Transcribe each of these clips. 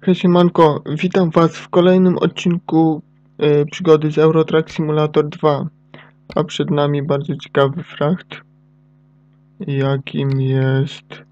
Hej siemanko, witam was w kolejnym odcinku e, przygody z Eurotrack Simulator 2. A przed nami bardzo ciekawy fracht, jakim jest...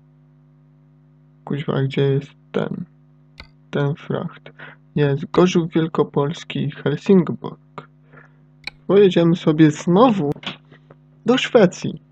Kuźwa, gdzie jest ten? Ten fracht. Jest Gorzów Wielkopolski, Helsingborg. Pojedziemy sobie znowu do Szwecji.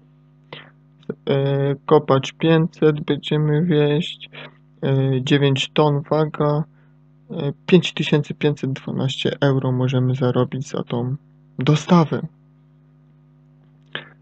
E, kopacz 500 będziemy wieść. 9 ton waga, 5512 euro możemy zarobić za tą dostawę.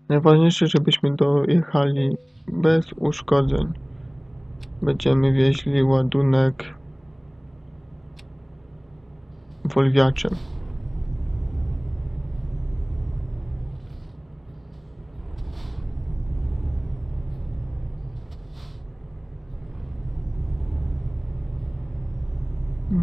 Najważniejsze, żebyśmy dojechali bez uszkodzeń. Będziemy wieźli ładunek wolwiaczem.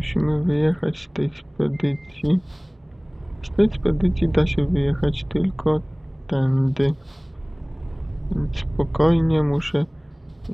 Musimy wyjechać z tej spedycji. Z tej spedycji da się wyjechać tylko tędy. Więc spokojnie muszę,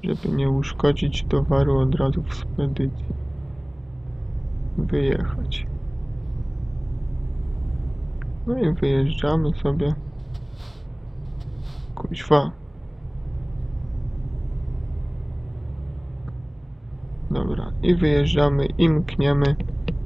żeby nie uszkodzić towaru od razu w spedycji. Wyjechać. No i wyjeżdżamy sobie. Kuźwa. Dobra, i wyjeżdżamy i mkniemy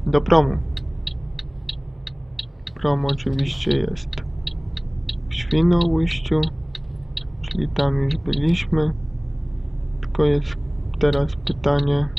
do promu. Prom oczywiście jest w Świnoujściu, czyli tam już byliśmy. Tylko jest teraz pytanie,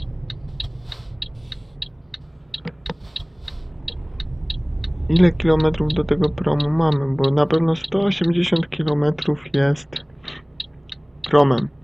ile kilometrów do tego promu mamy, bo na pewno 180 kilometrów jest promem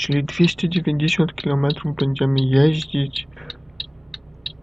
czyli 290 km będziemy jeździć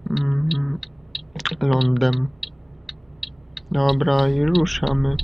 mm, lądem. Dobra, i ruszamy.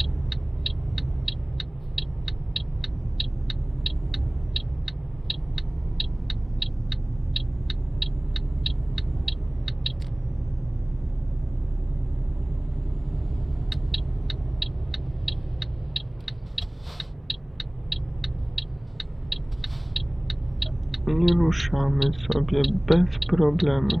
I ruszamy sobie bez problemu.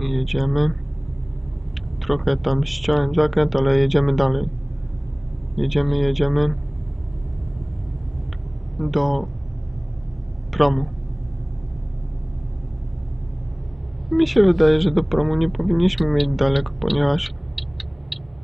Jedziemy. Trochę tam ściąłem zakręt, ale jedziemy dalej. Jedziemy, jedziemy do promu. Mi się wydaje, że do promu nie powinniśmy mieć daleko, ponieważ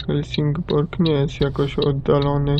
Helsingborg nie jest jakoś oddalony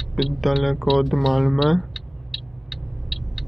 zbyt daleko od Malmę.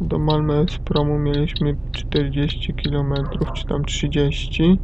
Do Malmę z promu mieliśmy 40 km, czy tam 30,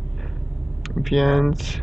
więc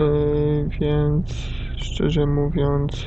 yy, więc szczerze mówiąc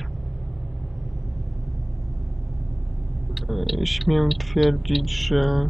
yy, śmiem twierdzić, że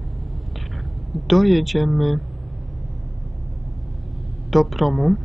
dojedziemy do promu.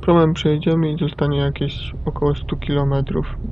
Promem przejedziemy i zostanie jakieś około 100 km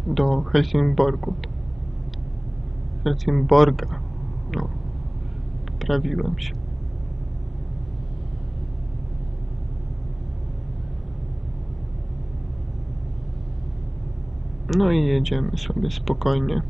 do Helsingborgu. Helsingborga. No, poprawiłem się. No i jedziemy sobie spokojnie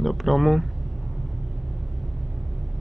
do promu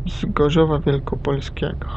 z Gorzowa Wielkopolskiego.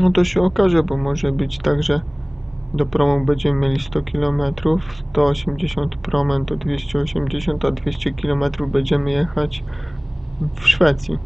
No to się okaże, bo może być tak, że do promu będziemy mieli 100 km, 180 promem to 280, a 200 km będziemy jechać w Szwecji.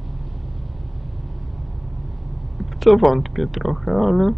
W co wątpię trochę, ale...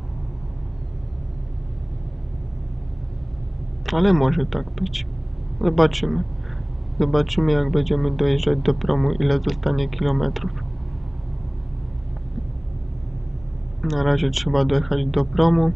Ale może tak być. Zobaczymy. Zobaczymy jak będziemy dojeżdżać do promu, ile zostanie kilometrów. Na razie trzeba dojechać do promu.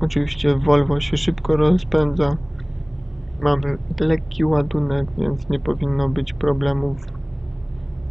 Oczywiście Volvo się szybko rozpędza. Mamy lekki ładunek, więc nie powinno być problemów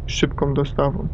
z szybką dostawą.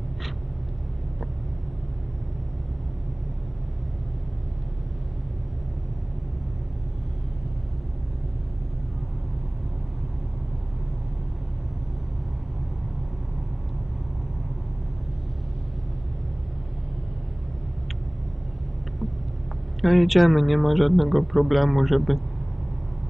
No jedziemy, nie ma żadnego problemu, żeby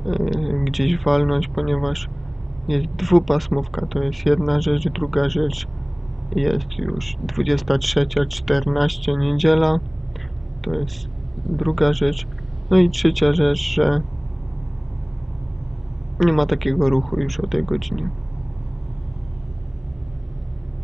yy, gdzieś walnąć, ponieważ jest dwupasmówka, to jest jedna rzecz, druga rzecz jest już 23.14 niedziela, to jest druga rzecz, no i trzecia rzecz, że nie ma takiego ruchu już o tej godzinie.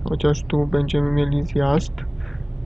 Chociaż tu będziemy mieli zjazd,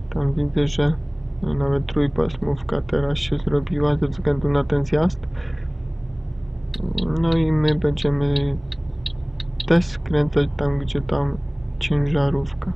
tam widzę, że no, nawet trójpasmówka teraz się zrobiła ze względu na ten zjazd. No i my będziemy też skręcać tam, gdzie tam ciężarówka.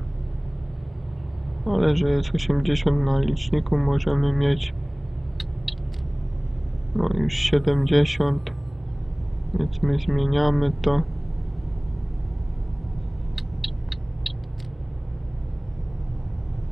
Ale że jest 80 na liczniku, możemy mieć no już 70 więc my zmieniamy to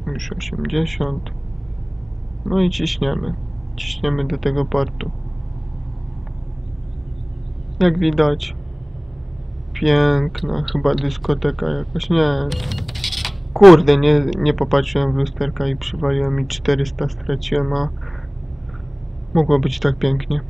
już 80 no i ciśniemy. Ciśniemy do tego portu. Jak widać piękna chyba dyskoteka jakoś nie. Kurde nie, nie popatrzyłem w lusterka i przywaliłem i 400 straciłem a mogło być tak pięknie.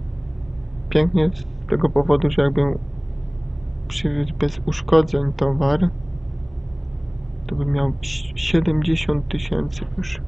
Pięknie z tego powodu, że jakbym przywiózł bez uszkodzeń towar to bym miał 70 tysięcy już.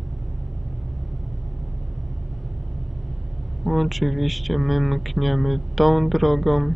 Oczywiście my mkniemy tą drogą.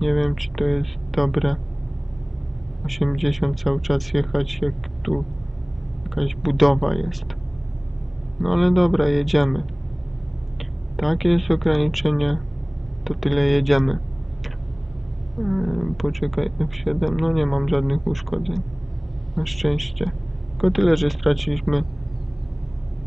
Nie wiem czy to jest dobre. 80 cały czas jechać jak tu jakaś budowa jest. No ale dobra, jedziemy. Takie jest ograniczenie. To tyle jedziemy. Yy, poczekaj, F7, no nie mam żadnych uszkodzeń. Na szczęście. Tylko tyle, że straciliśmy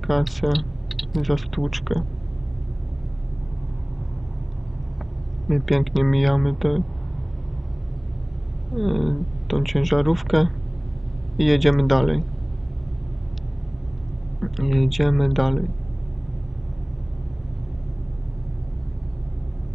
kasę za stłuczkę. My pięknie mijamy tę yy, tą ciężarówkę i jedziemy dalej. Jedziemy dalej.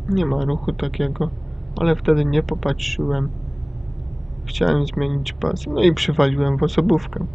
Nie ma ruchu takiego ale wtedy nie popatrzyłem. Chciałem zmienić pas, no i przywaliłem w osobówkę.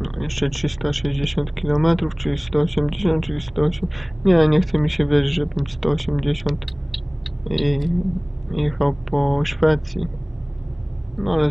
No, jeszcze 360 km, czyli 180, czyli 180. Nie, nie chce mi się wierzyć, żebym 180 i jechał po Szwecji. No ale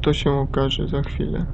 to się okaże za chwilę,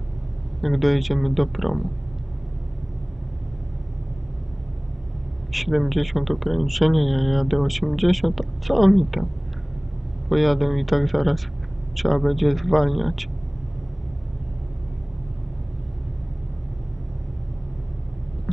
jak dojedziemy do promu. 70 ograniczenie, ja jadę 80, a co mi tam? Pojadę i tak zaraz trzeba będzie zwalniać.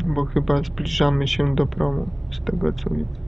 Bo chyba zbliżamy się do promu, z tego co widzę.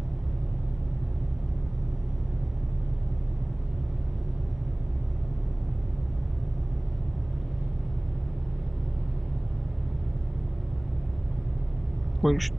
bo już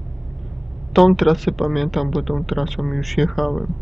tą trasę pamiętam, bo tą trasą już jechałem.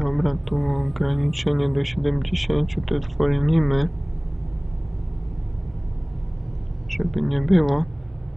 Dobra, tu ograniczenie do 70 to zwolnimy. Żeby nie było.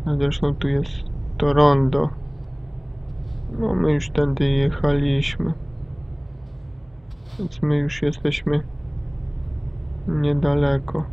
A zresztą tu jest to rondo. No my już tędy jechaliśmy. Więc my już jesteśmy niedaleko.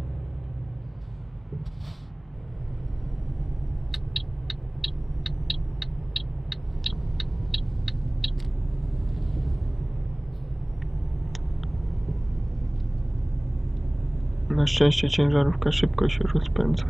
Na szczęście ciężarówka szybko się rozpędza.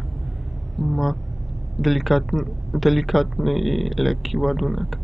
Ma delikatny, delikatny i lekki ładunek.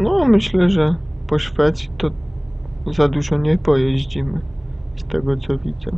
No, myślę, że po Szwecji to za dużo nie pojeździmy, z tego co widzę.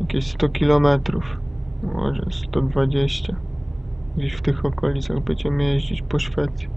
Jakieś 100 kilometrów, może 120. Gdzieś w tych okolicach będziemy jeździć po Szwecji.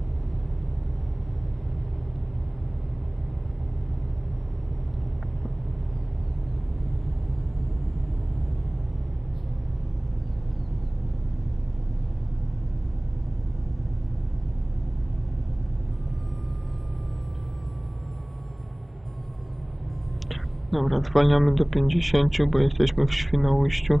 Dobra, zwalniamy do 50, bo jesteśmy w Świnoujściu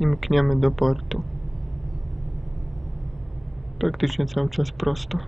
i mkniemy do portu. Praktycznie cały czas prosto.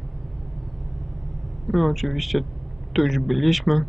No oczywiście tu już byliśmy,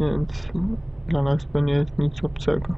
więc dla nas to nie jest nic obcego.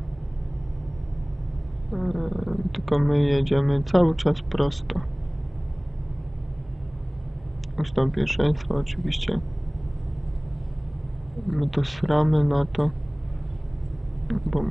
Eee, Tylko my jedziemy cały czas prosto. Ustąp pierwszeństwa oczywiście. My to sramy na to, bo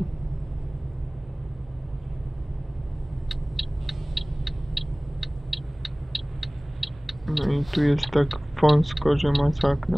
No i tu jest tak wąsko, że masakra.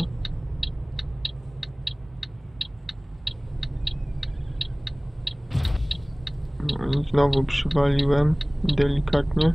No i znowu przywaliłem delikatnie.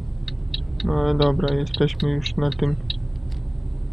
No ale dobra, jesteśmy już na tym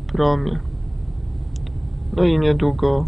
promie. No i niedługo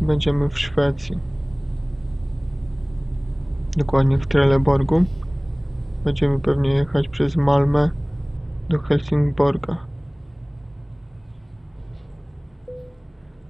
będziemy w Szwecji. Dokładnie w Trelleborgu. Będziemy pewnie jechać przez Malmę do Helsingborga.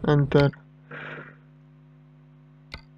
Enter.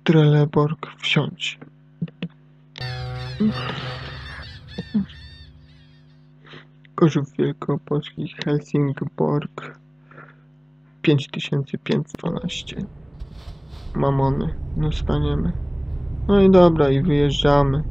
Trelleborg wsiąść. Korzów Wielkopolski Helsingborg 5512 Mamony, no staniemy No i dobra, i wyjeżdżamy.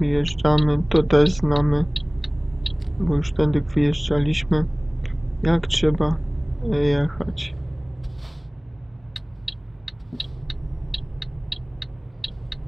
Wyjeżdżamy, to też znamy Bo już tędy wyjeżdżaliśmy. Jak trzeba jechać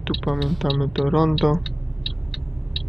Tu pamiętamy to rondo.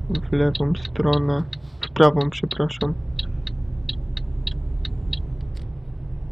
W lewą stronę. W prawą, przepraszam.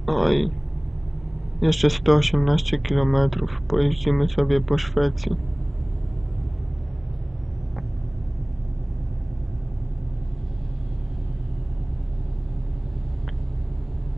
Oj. Jeszcze 118 km. Pojeździmy sobie po Szwecji.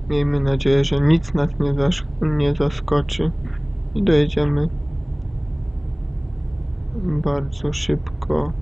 Miejmy nadzieję, że nic nas nie, zasz nie zaskoczy i dojedziemy bardzo szybko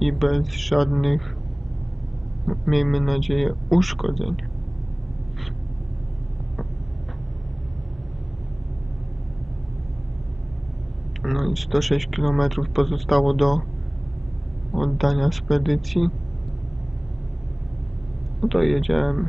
i bez żadnych, miejmy nadzieję, uszkodzeń. No i 106 km pozostało do oddania spedycji. No to jedziemy.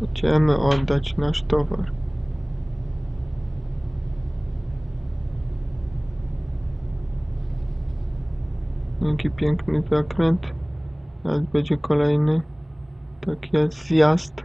Jedziemy oddać nasz towar. Jaki piękny zakręt. Teraz będzie kolejny. Tak jest, zjazd.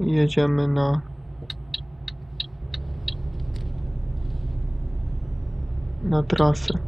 Jedziemy na... Na trasę.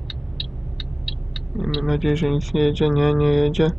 Miejmy nadzieję, że nic nie jedzie. Nie, nie jedzie.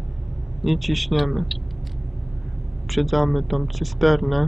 I ciśniemy. Uprzedzamy tą cysternę.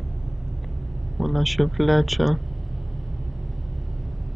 Ona się wlecze.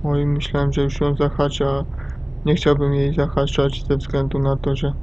Oj, myślałem, że już ją zahacza, nie chciałbym jej zahaczać ze względu na to, że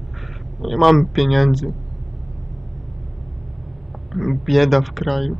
nie mam pieniędzy. Bieda w kraju.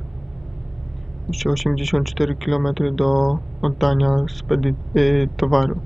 Jeszcze 84 km do oddania spedy y, towaru.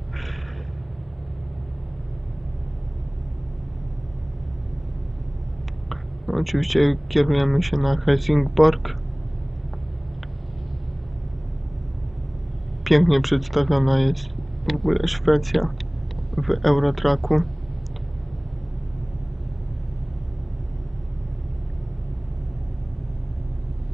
Oczywiście kierujemy się na Helsingborg. Pięknie przedstawiona jest w ogóle Szwecja w Eurotraku.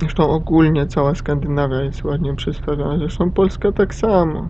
Zresztą ogólnie cała Skandynawia jest ładnie przedstawiona. Zresztą Polska tak samo.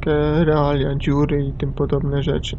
Takie realia, dziury i tym podobne rzeczy.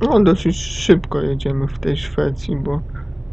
No, dosyć szybko jedziemy w tej Szwecji, bo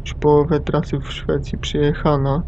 już połowę trasy w Szwecji przejechana.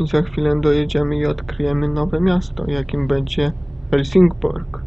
I za chwilę dojedziemy i odkryjemy nowe miasto, jakim będzie Helsingborg.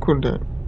Kurde.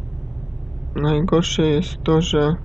Najgorsze jest to, że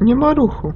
nie ma ruchu.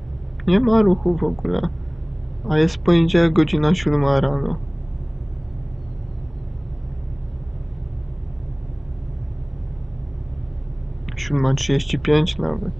Nie ma ruchu w ogóle. A jest poniedziałek, godzina 7 rano. Siódma trzydzieści pięć nawet.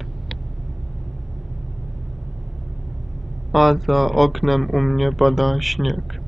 A za oknem u mnie pada śnieg.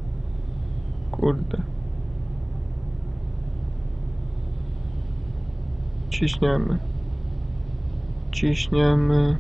Kurde. Ciśniemy. Ciśniemy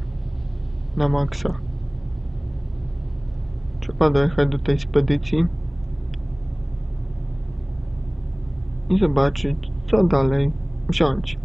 na maksa. Trzeba dojechać do tej spedycji i zobaczyć, co dalej wziąć.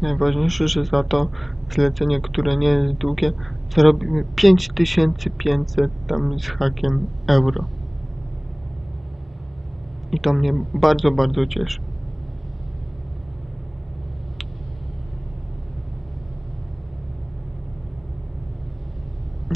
Najważniejsze, że za to zlecenie, które nie jest długie, zarobimy 5500 tam z hakiem euro. I to mnie bardzo, bardzo cieszy.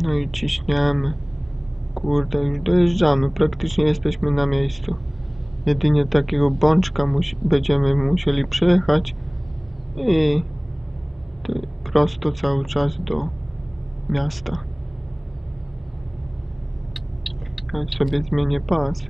No i ciśniemy. Kurde, już dojeżdżamy. Praktycznie jesteśmy na miejscu. Jedynie takiego bączka musi, będziemy musieli przejechać i to prosto cały czas do miasta. Ja sobie zmienię pas,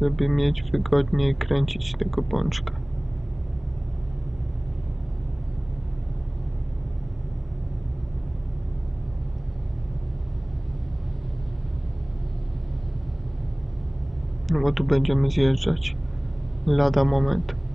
żeby mieć wygodniej kręcić tego bączka. No bo tu będziemy zjeżdżać lada moment.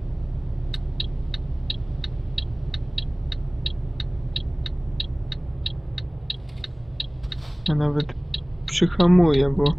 Ja nawet przyhamuję, bo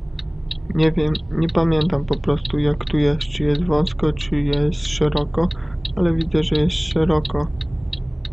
nie wiem, nie pamiętam po prostu jak tu jest, czy jest wąsko, czy jest szeroko, ale widzę, że jest szeroko,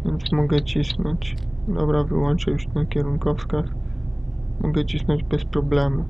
więc mogę cisnąć. Dobra, wyłączę już ten kierunkowskaz. Mogę cisnąć bez problemu.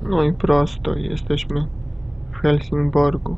No i prosto, jesteśmy Helsingborgu.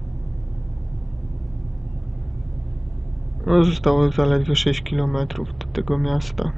No, zostało zaledwie 6 km do tego miasta.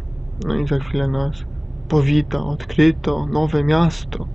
No i za chwilę nas powita, odkryto nowe miasto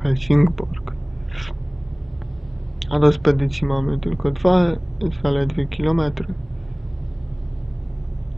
Helsingborg. A do spedycji mamy tylko dwa zaledwie kilometry.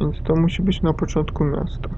Więc to musi być na początku miasta.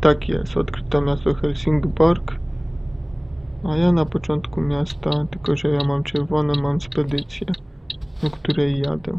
Tak jest, odkryto miasto Helsingborg. A ja na początku miasta, tylko że ja mam czerwone, mam spedycję, do której jadę.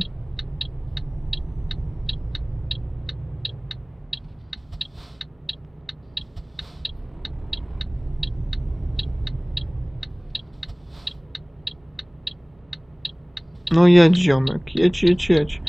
No jedź ziomek, jedź, jedź, jedź.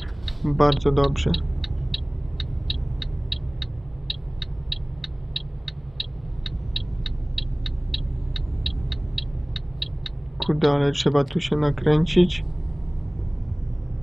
Bardzo dobrze. Kurde, ale trzeba tu się nakręcić.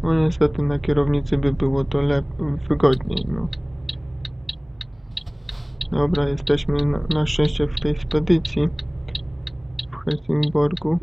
No niestety na kierownicy by było to wygodniej, no. Dobra, jesteśmy na, na szczęście w tej spedycji w Helsingborgu.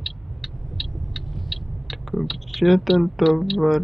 Tylko gdzie ten towar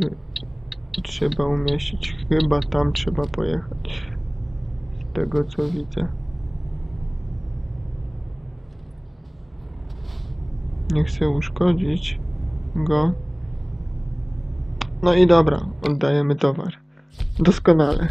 trzeba umieścić? Chyba tam trzeba pojechać. Z tego co widzę. Nie chcę uszkodzić go. No i dobra, oddajemy towar. Doskonale.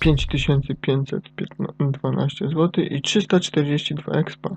5512 zł i 342 expa.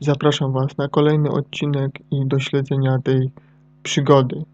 Zapraszam Was na kolejny odcinek i do śledzenia tej przygody